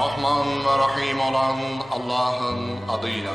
Rahman ve Rahim olan Allah'ın adıyla.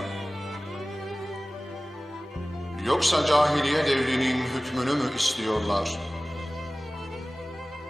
Yoksa cahiliye devrinin hükmünü mü istiyorlar?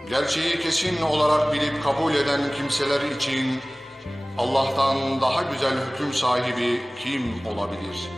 Gerçeği kesin olarak bilip kabul eden kimseler için Allah'tan daha güzel hüküm sahibi kim olabilir?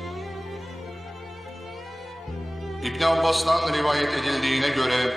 İbn Abbas'tan rivayet edildiğine göre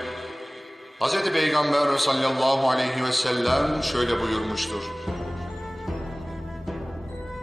Hz. Peygamber sallallahu aleyhi ve sellem şöyle buyurmuştur.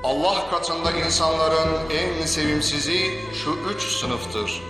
Allah katında insanların en sevimsizi şu üç sınıftır.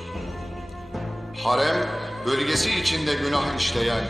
Harem bölgesi içinde günah işleyen,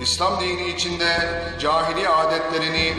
İslam dini içinde cahili adetlerini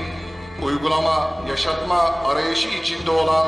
uygulama, yaşatma arayışı içinde olan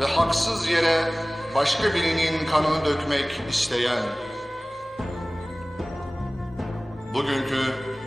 ve haksız yere başka birinin kanını dökmek isteyen. Bugünkü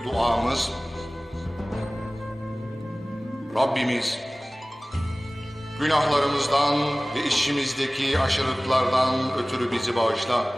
duamız Rabbimiz günahlarımızdan ve işimizdeki aşırılıklardan ötürü bizi bağışla.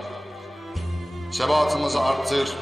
Sebatımızı arttır.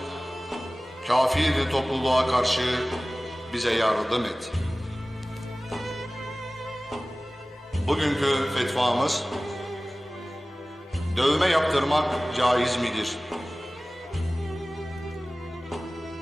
Kafir topluluğa karşı bize yardım et. Bugünkü fetvamız dövme yaptırmak caiz midir?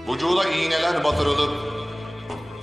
Vücuda iğneler batırılıp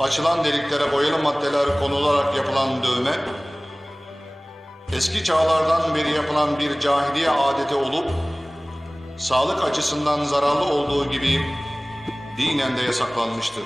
açılan deliklere boyalı maddeler konularak yapılan dövme, eski çağlardan beri yapılan bir cahiliye adeti olup, sağlık açısından zararlı olduğu gibi dinen de yasaklanmıştır.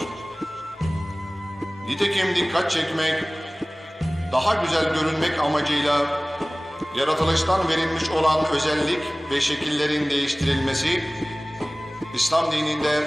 Nitekim dikkat çekmek, daha güzel görünmek amacıyla yaratılıştan verilmiş olan özellik ve şekillerin değiştirilmesi, İslam dininde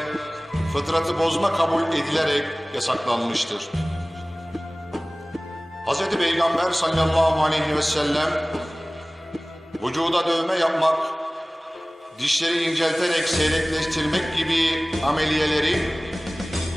fıtratı bozma kabul edilerek yasaklanmıştır. Hz. Peygamber sallallahu aleyhi ve sellem vücuda dövme yapmak, dişleri incelterek seyrekleştirmek gibi ameliyeleri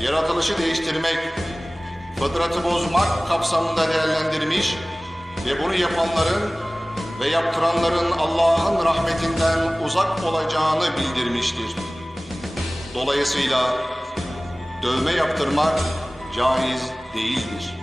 yaratılışı değiştirmek, fıtratı bozmak kapsamında değerlendirmiş ve bunu yapanların ve yaptıranların Allah'ın rahmetinden uzak olacağını bildirmiştir. Dolayısıyla dövme yaptırmak caiz değildir.